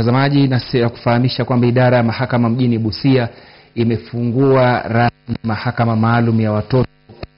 Mtazamaji, na kufahamisha kwamba idara ya mahakama mjini Busia imefungua rasmi mahakama maalum ya watoto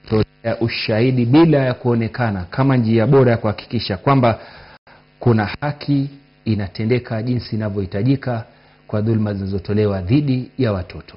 kutolea ushahidi bila ya kuonekana kama njia bora ya kuhakikisha kwamba kuna haki inatendeka jinsi inavyohitajika kwa dhuluma zinazotolewa dhidi ya watoto.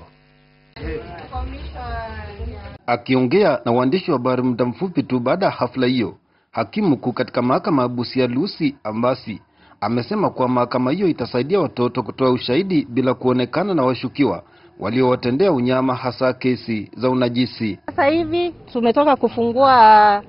Akiongea na waandishi wa habari muda mfupi tu baada ya hafla hiyo, hakimu mkuu katika mahakama ya Busia Lucy Ambasi amesema kuwa mahakama hiyo itasaidia watoto kutoa ushahidi bila kuonekana na washukiwa waliowatendea unyama, hasa kesi za unajisi. Sasa hivi tumetoka kufungua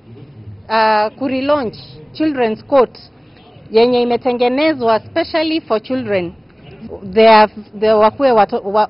uh, kurilaunch Children's Court yenye imetengenezwa specially for children they have, they wakuwe,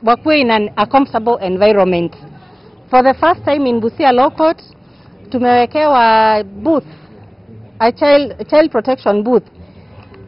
wakuwe in an, a environment. For the first time in Busia Law Court tumewekewa booth a child, child protection booth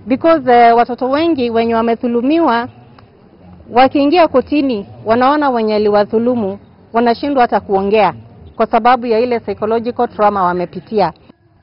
because uh, watoto wengi wenye wamedhulumiwa wakiingia kotini wanaona wenye aliwadhulumu wanashindwa hata kuongea kwa sababu ya ile psychological trauma wamepitia.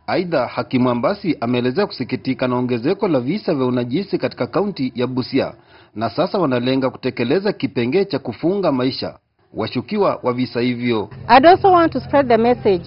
Aidha, hakimu Ambasi ameelezea kusikitika na ongezeko la visa vya unajisi katika kaunti ya Busia, na sasa wanalenga kutekeleza kipengee cha kufunga maisha washukiwa wa visa hivyo. I'd also want to spread the message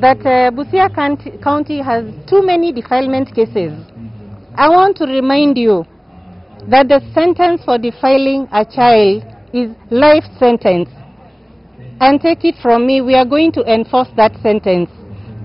that uh, Busia county, county has too many defilement cases. I want to remind you that the sentence for defiling a child is life sentence. And take it from me, we are going to enforce that sentence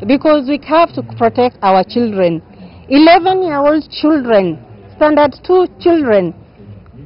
because we have to protect our children. 11 year old children, standard 2 children,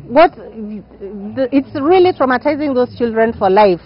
what it's really traumatizing those children for life.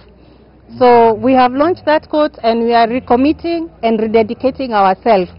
So we have launched that court and we are recommitting and rededicating ourselves.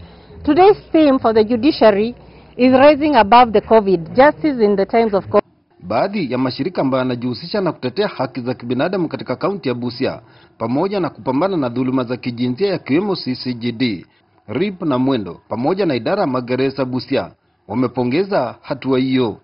Today's theme for the judiciary is rising above the COVID, justice in the times of COVID. Baadhi ya mashirika ambayo yanajihusisha na kutetea haki za kibinadamu katika kaunti ya Busia pamoja na kupambana na dhuluma za kijinsia yakiwemo CCGD, RIP na Mwendo pamoja na idara ya magereza Busia wamepongeza hatua hiyo.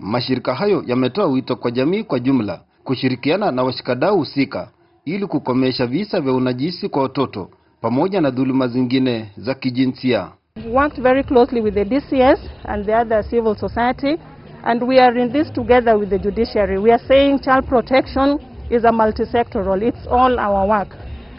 Mashirika hayo yametoa wito kwa jamii kwa jumla kushirikiana na washikadau husika ili kukomesha visa vya unajisi kwa watoto pamoja na dhuluma zingine za kijinsia. Worked very closely with the DCS and the other civil society, and we are in this together with the judiciary. We are saying child protection is a multi-sectoral, it's all our work.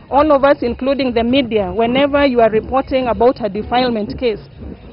All of us, including the media, whenever you are reporting about a defilement case,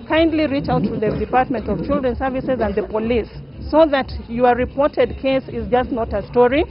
kindly reach out to the Department of Children's Services and the police so that your reported case is just not a story,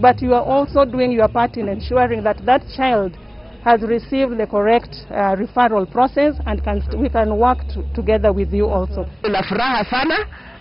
but you are also doing your part in ensuring that that child has received the correct uh, referral process and can, we can work together with you also. Nina furaha sana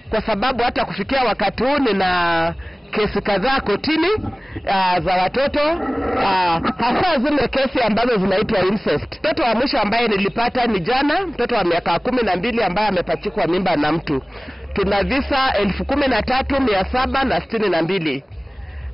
kwa sababu hata kufikia wakati huu nina kesi kadhaa kotini uh, za watoto uh, hasa zile kesi ambazo zinaitwa incest. Mtoto wa mwisho ambaye nilipata ni jana, mtoto wa miaka kumi na mbili ambaye amepachikwa mimba na mtu. Tuna visa elfu kumi na tatu mia saba na sitini na mbili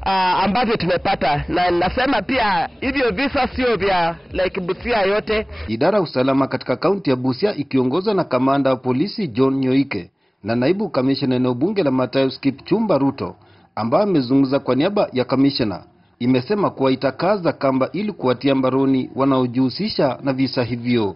uh, ambavyo tumepata, na nasema pia hivyo visa sio vya like Busia yote, Idara ya usalama katika kaunti ya Busia ikiongozwa na kamanda wa polisi John Nyoike na naibu kamishna eneo bunge la Matayos Kipchumba Ruto ambaye amezungumza kwa niaba ya kamishna imesema kuwa itakaza kamba ili kuwatia mbaroni wanaojihusisha na visa hivyo.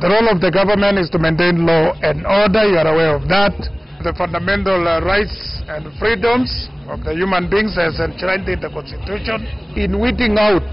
The role of the government is to maintain law and order. You are aware of that. The fundamental rights and freedoms of the human beings as enshrined in the Constitution in weeding out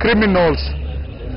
criminals,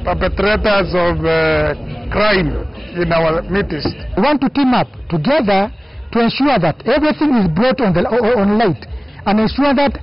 perpetrators of uh, crime in our midst. We want to team up together to ensure that everything is brought on, the, on light and ensure that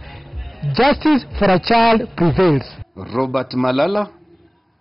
justice for a child prevails. Robert Malala,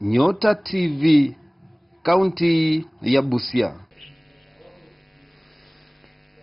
Nyota TV, kaunti ya Busia.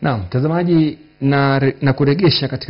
Naam, mtazamaji na, na kuregesha katika